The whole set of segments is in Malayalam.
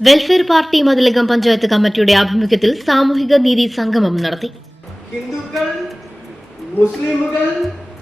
വെൽഫെയർ പാർട്ടി മതിലകം പഞ്ചായത്ത് കമ്മിറ്റിയുടെ ആഭിമുഖ്യത്തിൽ സാമൂഹിക നീതി സംഗമം നടത്തി. ഹിന്ദുക്കൾ മുസ്ലിമുകൾ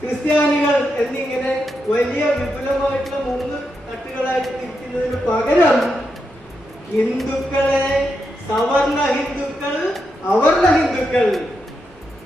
ക്രിസ്ത്യാനികൾ എന്നിങ്ങനെ വലിയ വിപുലമായിട്ടുള്ള മൂന്ന് തട്ടുകളായിട്ട് തിരിക്കുന്നതിന് പകരം ഹിന്ദുക്കളെ സവർണ ഹിന്ദുക്കൾ അവർണ ഹിന്ദുക്കൾ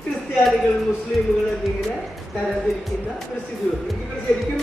ക്രിസ്ത്യാനികൾ മുസ്ലിമുകൾ എന്നിങ്ങനെ തരംതിരിക്കുന്ന ഒരു സ്ഥിതി ശരിക്കും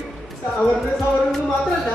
അവർണ സവർണ മാത്രമല്ല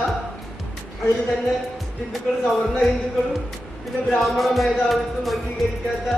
അതിൽ തന്നെ ഹിന്ദുക്കൾ സവർണ ഹിന്ദുക്കളും പിന്നെ ബ്രാഹ്മണ മേധാവിത്വം അംഗീകരിക്കാത്ത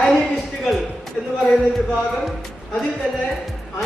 ആനിമിസ്റ്റുകൾ എന്ന് പറയുന്ന വിഭാഗം. അതിൽ തന്നെ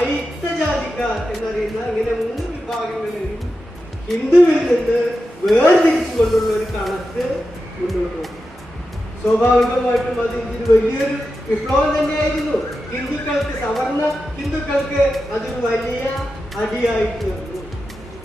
ഐക്യജാതിക്കാർ എന്നറിയുന്ന ഇങ്ങനെ മൂന്ന് വിഭാഗങ്ങളിൽ ഹിന്ദുവിൽ നിന്ന് വേർതിരിച്ചുകൊണ്ടുള്ള ഒരു കണക്ക് മുന്നോട്ട് പോകും സ്വാഭാവികമായിട്ടും അത് ഇതിന് വലിയൊരു വിപ്ലവം തന്നെയായിരുന്നു. ഹിന്ദുക്കൾക്ക് സവർണ ഹിന്ദുക്കൾക്ക് അതൊരു വലിയ അടിയായി തീർന്നു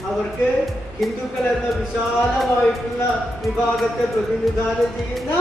അവർക്ക് ഹിന്ദുക്കൾ എന്ന വിശാലമായിട്ടുള്ള വിഭാഗത്തെ പ്രതിനിധാനം ചെയ്യുന്ന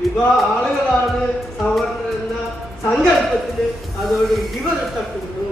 വിഭാ ആളുകളാണ് സവർണർ എന്ന സങ്കല്പത്തിന് അതോട് ഇവർ തട്ടുന്നു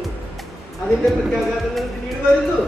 അതിന്റെ പ്രത്യാഘാതങ്ങൾ പിന്നീട് വരുന്നു.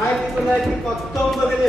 ആയിരത്തി തൊള്ളായിരത്തി പത്തൊമ്പതിൽ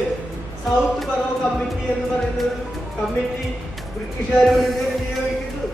സൗത്ത് ബറോ കമ്മിറ്റി എന്ന് പറയുന്ന ഒരു കമ്മിറ്റി ബ്രിട്ടീഷുകാരോട് നിയോഗിക്കുന്നു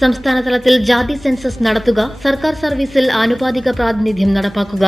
സംസ്ഥാന തലത്തിൽ ജാതി സെൻസസ് നടത്തുക സർക്കാർ സർവീസിൽ ആനുപാതിക പ്രാതിനിധ്യം നടപ്പാക്കുക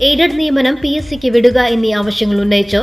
എയ്ഡഡ് നിയമനം പി എസ് സിക്ക് വിടുക എന്നീ ആവശ്യങ്ങൾ ഉന്നയിച്ച്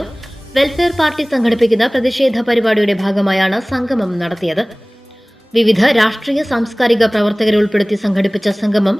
വെൽഫെയർ പാർട്ടി സംഘടിപ്പിക്കുന്ന പ്രതിഷേധ പരിപാടിയുടെ ഭാഗമായാണ് സംഗമം നടത്തിയത്. വിവിധ രാഷ്ട്രീയ സാംസ്കാരിക പ്രവർത്തകരെ ഉൾപ്പെടുത്തി സംഘടിപ്പിച്ച സംഗമം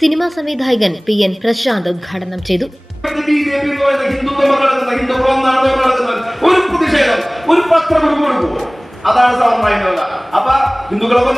സിനിമാ സംവിധായകൻ പി എൻ പ്രശാന്ത് ഉദ്ഘാടനം ചെയ്തു. അതാണ് അപ്പൊ ഹിന്ദുക്കളൊക്കെ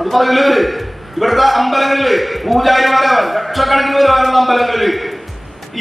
അത് ഇവിടുത്തെ അമ്പലങ്ങളിൽ പൂജാരിമാരെ ലക്ഷക്കണക്കിന് വരുവാനുള്ള അമ്പലങ്ങളിൽ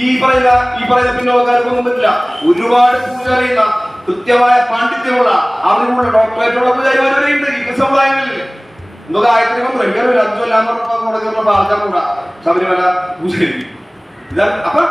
ഈ പറയുന്ന ഈ പറയുന്ന പിന്നോക്കാർക്കൊന്നും പറ്റില്ല. ഒരുപാട് പൂജ അറിയുന്ന കൃത്യമായ പാണ്ഡിത്യമുള്ള അറിവുള്ള ഡോക്ടറേറ്റുള്ള പൂജാരിമാർ വരെ ഉണ്ട് ഈ സമുദായങ്ങളിൽ. എന്തോ ഗായത്രി മന്ത്രം പറഞ്ഞ ആൾക്കാർക്കൂടാ ശബരിമല പൂജാരി ഇതാണ് അപ്പൊ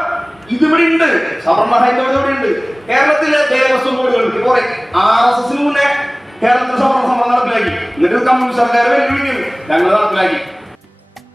ഇതിവിടെ ഉണ്ട്. സവർണ ഇവിടെ ഉണ്ട്. കേരളത്തിലെ ദേവസ്വം ബോർഡുകൾ ഇപ്പൊ ആർ എസ് എസിന് മുന്നേ കേരളത്തിൽ സവർണ സമരം നടപ്പിലാക്കി. എന്നിട്ട് കമ്മ്യൂണിസ്റ്റ് സർക്കാർ വെല്ലുവിളിക്കും ഞങ്ങൾ നടപ്പിലാക്കി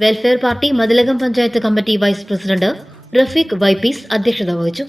welfare party Mathilakam panchayat committee vice president Rafeeq Vypees അധ്യക്ഷത വഹിച്ചു.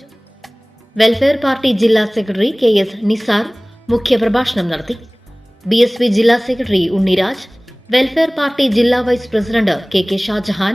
വെൽഫെയർ പാർട്ടി ജില്ലാ സെക്രട്ടറി കെ എസ് നിസാർ മുഖ്യപ്രഭാഷണം നടത്തി. ബി എസ് പി ജില്ലാ സെക്രട്ടറി ഉണ്ണിരാജ് വെൽഫെയർ പാർട്ടി ജില്ലാ vice president K K Shajahan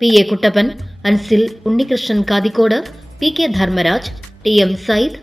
P A Kuttappan Ansil Unnikrishnan Kathikode P K Dharmaraj T M Sayyid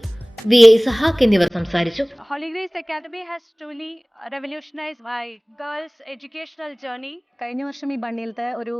V I Sahak എന്നിവർ സംസാരിച്ചു. Holy grace academy has truly revolutionise my girls educational journey. കഴിഞ്ഞ വർഷം ഈ ബണ്ണിയിലത്തെ ഒരു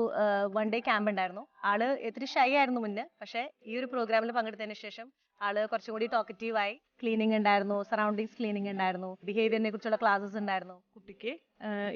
വൺ ഡേ ക്യാമ്പ് ഉണ്ടായിരുന്നു. ആൾ ഇത്തിരി ഷൈ ആയിരുന്നു മുന്നേ. പക്ഷേ ഈ ഒരു പ്രോഗ്രാമിൽ പങ്കെടുത്തതിന് ശേഷം ആൾ കുറച്ചും കൂടി ടോക്കറ്റീവ് ആയി. ക്ലീനിങ് ഉണ്ടായിരുന്നു സറൗണ്ടിങ്സ് ക്ലീനിങ് ഉണ്ടായിരുന്നു ബിഹേവിയറിനെ കുറിച്ചുള്ള ക്ലാസ്സസ് ഉണ്ടായിരുന്നു. കുട്ടിക്ക്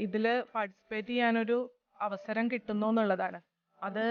ഇതിൽ പാർട്ടിസിപ്പേറ്റ് ചെയ്യാനൊരു അവസരം കിട്ടുന്നു എന്നുള്ളതാണ്. അത്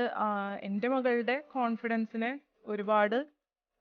എന്റെ എന്റെ മകളുടെ കോൺഫിഡൻസിനെ ഒരുപാട്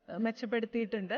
മെച്ചപ്പെടുത്തിയിട്ടുണ്ട്.